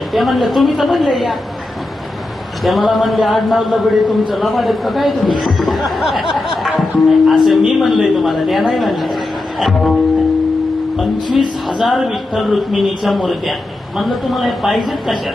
ते म्हणले तुम्ही तर म्हणले या. ते मला म्हणले आडनाव लबडे तुमचं लबाडेत का काय तुम्ही? असं मी म्हणलंय तुम्हाला त्या नाही म्हणले पंचवीस हजार विठ्ठल रुक्मिणीच्या मूर्त्या. म्हणलं तुम्हाला हे पाहिजेत कशात?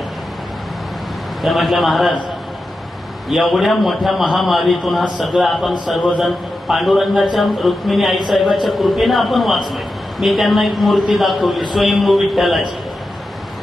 त्या म्हटल्या महाराज एवढ्या मोठ्या महामारीतून हा सगळं आपण सर्वजण पांडुरंगाच्या रुक्मिणी आईसाहेबाच्या कृपेनं आपण वाचलोय. मी त्यांना एक मूर्ती दाखवली स्वयंभू विठ्ठलाची.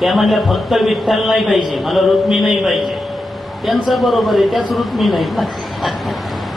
त्या म्हणल्या फक्त विठ्ठल नाही पाहिजे मला रुक्मी नाही पाहिजे. त्यांचं बरोबर आहे त्याच रुक्मी नाही ना?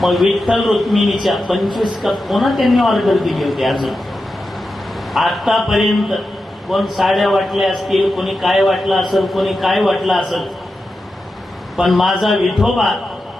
मग विठ्ठल रुक्मिणीच्या पंचवीस कप पुन्हा त्यांनी ऑर्डर दिली होती अजून? आतापर्यंत कोण साड्या वाटल्या असतील कोणी काय वाटलं असेल कोणी काय वाटलं असेल. पण माझा विठोबा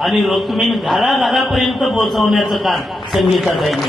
आणि रुक्मिण घराघरापर्यंत पोहोचवण्याचं काम संगीताताईंनी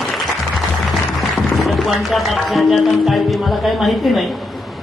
कोणत्या पक्षाच्या काय ते मला काही माहिती नाही.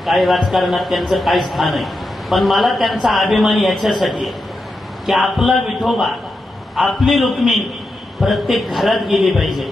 काय राजकारणात त्यांचं काय स्थान आहे. पण मला त्यांचा अभिमान याच्यासाठी आहे की आपला विठोबा आपली रुक्मिणी प्रत्येक घरात गेली पाहिजे.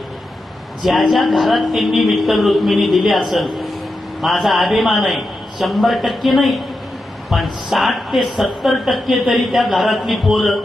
ज्या ज्या घरात त्यांनी विठ्ठल रुक्मिणी दिली असेल माझा अभिमान आहे शंभर टक्के नाही पण साठ ते सत्तर टक्के तरी त्या घरातली पोरं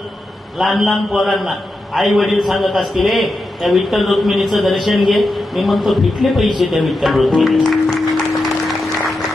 लहान लहान पोरांना आई वडील सांगत असतील "ए, त्या विठ्ठल रुक्मिणीचं दर्शन घे मी म्हणतो फिटले पैसे त्या विठ्ठल रुक्मिणी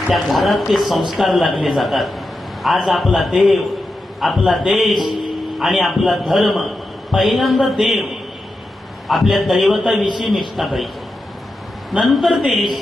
त्या घरात ते संस्कार लागले जातात. आज आपला देव आपला देश आणि आपला धर्म पहिल्यांदा देव आपल्या दैवताविषयी निष्ठा पाहिजे. नंतर देश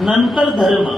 नंतर धर्म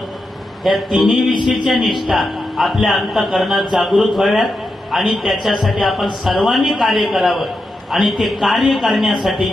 या तिन्ही विषयीच्या निष्ठा आपल्या अंतकरणात जागृत व्हाव्यात आणि त्याच्यासाठी आपण सर्वांनी कार्य करावं आणि ते कार्य करण्यासाठी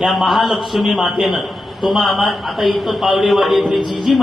या महालक्ष्मी मातेनं तुम्हा आता इथं पावडेवाडीतली जी जी